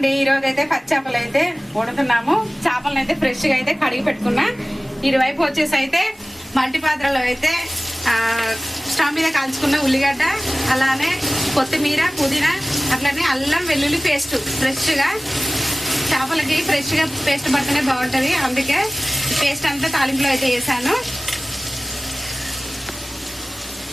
అండి ఈరోజు అయితే పచ్చి చేపలు అయితే వండుతున్నాము. చేపలను అయితే ఫ్రెష్గా అయితే కడిగి పెట్టుకున్నా. ఇటువైపు వచ్చేసి అయితే మల్టీ పాత్రలో అయితే స్టవ్ మీద కాల్చుకున్న ఉల్లిగడ్డ అలానే కొత్తిమీర పుదీనా అట్లనే అల్లం వెల్లుల్లి పేస్ట్. ఫ్రెష్గా చేపలకి ఫ్రెష్గా పేస్ట్ పడితేనే బాగుంటుంది. అందుకే పేస్ట్ అంతా తాలింపులో అయితే వేసాను.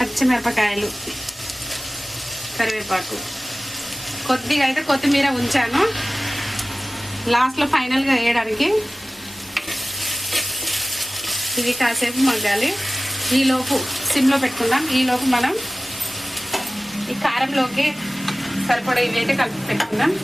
పచ్చిమిరపకాయలు కరివేపాకు. కొద్దిగా అయితే కొత్తిమీర ఉంచాను. లాస్ట్లో ఫైనల్గా వేయడానికి. ఇది కాసేపు మగ్గాలి. ఈలోపు సిమ్లో పెట్టుకుందాం. ఈలోపు మనం ఈ కారంలోకి సరిపడా ఇవి అయితే కలిపి పెట్టుకుందాం.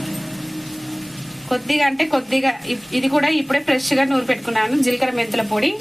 కొద్దిగా అంటే కొద్దిగా ఇ- ఇది కూడా ఇప్పుడే ఫ్రెష్గా నూరు పెట్టుకున్నాను జీలకర్ర మెంతుల పొడి.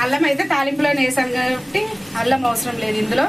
అల్లం అయితే తాలింపులో వేసాం కాబట్టి అల్లం అవసరం లేదు ఇందులో.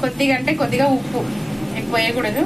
కొద్దిగా అంటే కొద్దిగా ఉప్పు. ఎక్కువ వేయకూడదు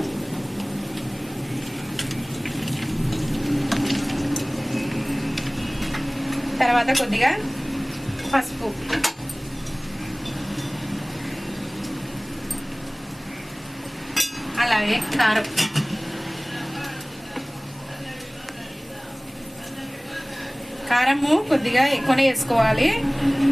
తర్వాత కొద్దిగా పసుపు. అలాగే కారం. కారము కొద్దిగా ఎక్కువనే వేసుకోవాలి.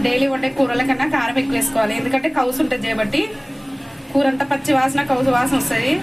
డైలీ వండే కూరల కన్నా కారం ఎక్కువ వేసుకోవాలి. ఎందుకంటే కౌసు ఉంటుంది కాబట్టి కూర అంతా పచ్చి వాసన కౌసు వాసన వస్తుంది.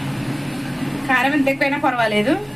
కారం ఎంత ఎక్కువైనా పర్వాలేదు.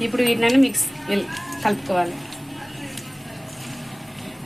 ఇప్పుడు వీటిని మిక్స్ వెల్- కలుపుకోవాలి.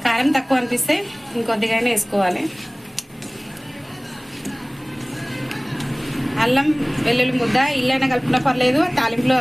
కారం తక్కువ అనిపిస్తే ఇంకొద్దిగా వేసుకోవాలి. అల్లం వెల్లుల్లి ముద్ద ఇల్లైనా కలుపుకున్నా పర్లేదు. తాలింపులో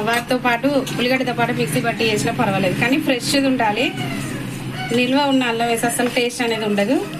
వాటితో పాటు ఉల్లిగడ్డతో పాటు మిక్సీ పట్టి వేసినా పర్వాలేదు. కానీ ఫ్రెష్ది ఉండాలి. నిల్వ ఉన్న అల్లం వేసి అసలు టేస్ట్ అనేది ఉండదు.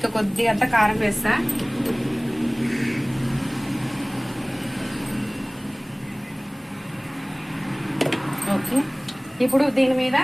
ఇంకా కొద్దిగా అంతా కారం వేస్తా. ఓకే. ఇప్పుడు దీని మీద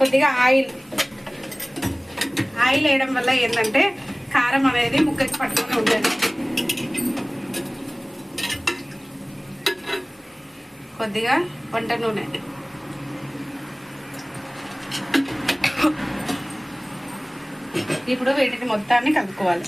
కొద్దిగా ఆయిల్. ఆయిల్ వేయడం వల్ల ఏంటంటే కారం అనేది ముక్కకి పట్టుకుని ఉండదు కొద్దిగా వంట నూనె. ఇప్పుడు వీటిని మొత్తాన్ని కలుపుకోవాలి.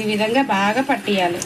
ఈ విధంగా బాగా పట్టియాలి.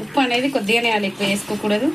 ఉప్పు అనేది కొద్దిగానే వేయాలి ఎక్కువ వేసుకోకూడదు.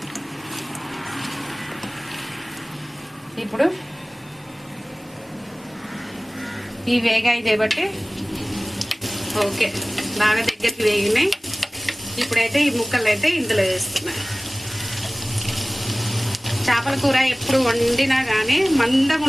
ఇప్పుడు ఈ వేగాయి కాబట్టి ఓకే బాగా దగ్గరికి వేగినాయి. ఇప్పుడైతే ఈ ముక్కలు అయితే ఇందులో వేస్తున్నాయి చేపల కూర ఎప్పుడు వండినా కానీ మందం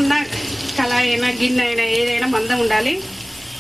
కళ అయినా గిన్నె అయినా ఏదైనా మందం ఉండాలి.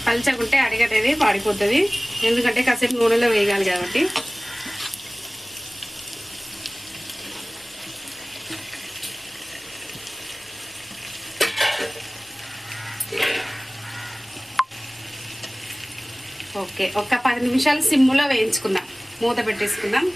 పలచకుంటే అడిగనేది పాడిపోతుంది. ఎందుకంటే కాసేపు నూనెలో వేయాలి కాబట్టి. ఓకే ఒక పది నిమిషాలు సిమ్ములో వేయించుకుందాం. మూత పెట్టేసుకుందాం.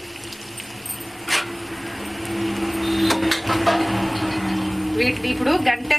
వీటి ఇప్పుడు గంట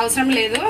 అవసరం లేదు.